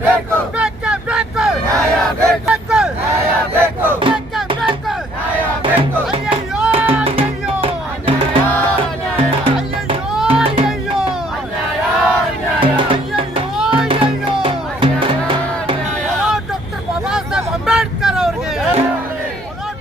ಬೇಕು ಬೇಕು ಬೇಕು ನ್ಯಾಯ ಬೇಕು ನ್ಯಾಯ ಬೇಕು ಬೇಕು ಬೇಕು ನ್ಯಾಯ ಬೇಕು ಅಯ್ಯಯ್ಯೋ ಅಯ್ಯಯ್ಯೋ ಅನ್ಯಾಯ ಅನ್ಯಾಯ ಅಯ್ಯಯ್ಯೋ ಅಯ್ಯಯ್ಯೋ ಅನ್ಯಾಯ ಅನ್ಯಾಯ ಅಯ್ಯಯ್ಯೋ ಅಯ್ಯಯ್ಯೋ ಅನ್ಯಾಯ ಅನ್ಯಾಯ ಡಾಕ್ಟರ್ ಬಾಬಾ ಸಾಹೇಬ್ ಅಂಬೇಡ್ಕರ್ ಅವರಿಗೆ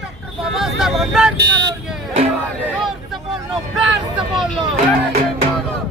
ಡಾಕ್ಟರ್ ಬಾಬಾ ಸಾಹೇಬ್ ಅಂಬೇಡ್ಕರ್ ಅವರಿಗೆ ಜೋರ್ ತಗೊಂಡು ನಾವು ಪ್ಯಾರ್ಸ್ ತಗೊಂಡು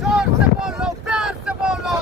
ಜೋರ್ ತಗೊಂಡು ಪ್ಯಾರ್ಸ್ ತಗೊಂಡು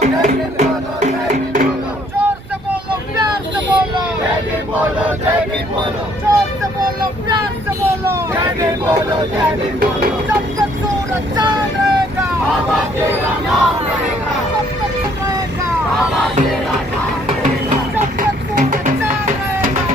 जय भीम बोलो जोर से बोलो प्यार से बोलो जय भीम बोलो जय भीम बोलो जब तक सूरज चांद रहेगा बाबा तेरा नाम रहेगा जब तक रहेगा बाबा तेरा नाम रहेगा जब तक सूरज चांद रहेगा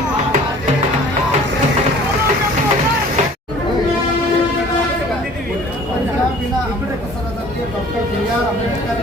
ಪಂಜಾಬಿನ ಅಮೃತಸರದಲ್ಲಿ ಡಾಕ್ಟರ್ ಬಿ ಆರ್ ಅಂಬೇಡ್ಕರ್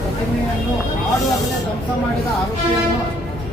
ಪ್ರತಿಮೆಯನ್ನು ಆಡುವಾಗಲೇ ಧ್ವಂಸ ಮಾಡಿದ ಆರೋಪಿಯನ್ನು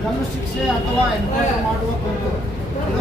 ಗಲ್ಲು ಶಿಕ್ಷೆ ಅಥವಾ ಎನ್ಕೌಂಟರ್ ಮಾಡುವ ಕುರಿತು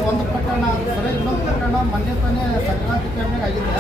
ಒಂದು ಪ್ರಕರಣ ಆದರೆ ಇನ್ನೊಂದು ಪ್ರಕರಣ ಮೊನ್ನೆ ತಾನೇ ಸಂಕ್ರಾಂತಿ ಆಗಿದೆ.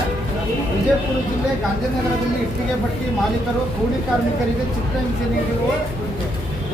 ವಿಜಯಪುರ ಜಿಲ್ಲೆ ಗಾಂಧಿನಗರದಲ್ಲಿ ಇಟ್ಟಿಗೆ ಬಟ್ಟಿ ಮಾಲೀಕರು, ಕೂಲಿ ಕಾರ್ಮಿಕರಿಗೆ ಚಿತ್ರಹಿಂಸೆ ನೀಡಿರುವ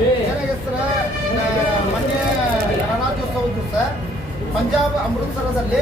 ಏನಾಗಿದೆ ಸರ್ ಮೊನ್ನೆ ಗಣರಾಜ್ಯೋತ್ಸವ ದಿವಸ ಪಂಜಾಬ್ ಅಮೃತಸರದಲ್ಲಿ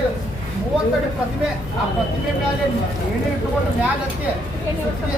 ಮೂವತ್ತಡಿ ಪ್ರತಿಮೆ, ಆ ಪ್ರತಿಮೆ ಮೇಲೆ ಏಣಿ ಇಟ್ಕೊಂಡು ಮ್ಯಾಲೆ ಹತ್ತಿ ಸುತ್ತಿ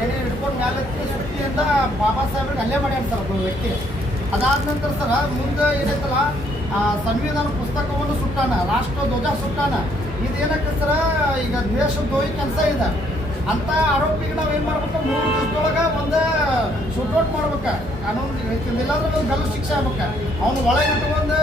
ಏಣಿ ಇಟ್ಕೊಂಡು ಮ್ಯಾಲೆ ಹತ್ತಿ ಸುತ್ತಿಯಿಂದ ಬಾಬಾ ಸಾಹೇಬ್ರಿಗೆ ಅಲ್ಲೇ ಮಾಡ್ಯಾನ ಸರ್ ಒಬ್ಬ ವ್ಯಕ್ತಿ. ಅದಾದ ನಂತರ ಸರ್ ಮುಂದೆ ಏನೈತಲ್ಲ ಸಂವಿಧಾನ ಪುಸ್ತಕವನ್ನು ಸುಟ್ಟಾನ, ರಾಷ್ಟ್ರ ಧ್ವಜ ಸುಟ್ಟಾನ. ಇದೇನಕ್ಕೆ ಸರ, ಈಗ ದ್ವೇಷ ದೋಹಿ ಕೆಲಸ ಇದೆ. ಅಂತ ಆರೋಪಿಗೆ ನಾವು ಏನು ಮಾಡ್ಬೇಕು? ಮೂರು ದಿವಸದೊಳಗೆ ಒಂದು ಶೂಟ್ಔಟ್ ಮಾಡ್ಬೇಕು. ಕಾನೂನು ಇಲ್ಲಾಂದ್ರೆ ಒಂದು ಗಲ್ಲು ಶಿಕ್ಷೆ ಆಗ್ಬೇಕು. ಅವ್ನು ಒಳಗೆ ಇಟ್ಕೊಂಡು,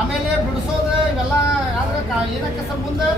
ಆಮೇಲೆ ಬಿಡಿಸೋದು, ಇವೆಲ್ಲ ಆದ್ರೆ ಏನಕ್ಕೆ ಸರ್ ಮುಂದೆ?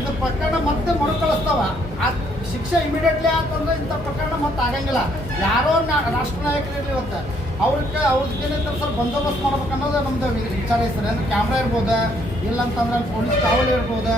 ಇದು ಪ್ರಕರಣ ಮತ್ತೆ ಮರುಕಳಿಸ್ತಾವ. ಆ ಶಿಕ್ಷೆ ಇಮಿಡಿಯೇಟ್ಲಿ ಆತಂದ್ರೆ ಇಂಥ ಪ್ರಕರಣ ಮತ್ತೆ ಆಗಂಗಿಲ್ಲ. ಯಾರೋ ರಾಷ್ಟ್ರ ನಾಯಕರಿರಲಿ ಇವತ್ತು. ಅವ್ರಿಗೆ ಅವ್ರಿಗೆ ಏನಂತಾರೆ ಸರ್? ಬಂದೋಬಸ್ತ್ ಮಾಡ್ಬೇಕು ಅನ್ನೋದು ನಮ್ದು ವಿಚಾರ ಸರ್. ಅಂದ್ರೆ ಕ್ಯಾಮ್ರಾ ಇರ್ಬೋದು ಇಲ್ಲ ಅಂತಂದ್ರೆ ಪೊಲೀಸ್ ಕಾವಲು ಇರ್ಬೋದು.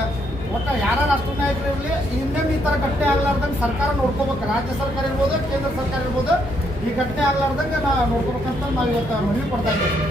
ಒಟ್ಟು ಯಾರು ಅಷ್ಟು ನಾಯಕರು ಇರಲಿ ಹಿಂದೆ ಈ ಥರ ಘಟನೆ ಆಗ್ಲಾರ್ದಂಗೆ ಸರ್ಕಾರ ನೋಡ್ಕೋಬೇಕು. ರಾಜ್ಯ ಸರ್ಕಾರ ಇರ್ಬೋದು, ಕೇಂದ್ರ ಸರ್ಕಾರ ಇರ್ಬೋದು, ಈ ಘಟನೆ ಆಗ್ಲಾರ್ದಂಗೆ ನಾ ನೋಡ್ಕೋಬೇಕಂತ ನಾವು ಇವತ್ತು ಮನವಿ ಕೊಡ್ತಾ ಇದ್ದೀವಿ.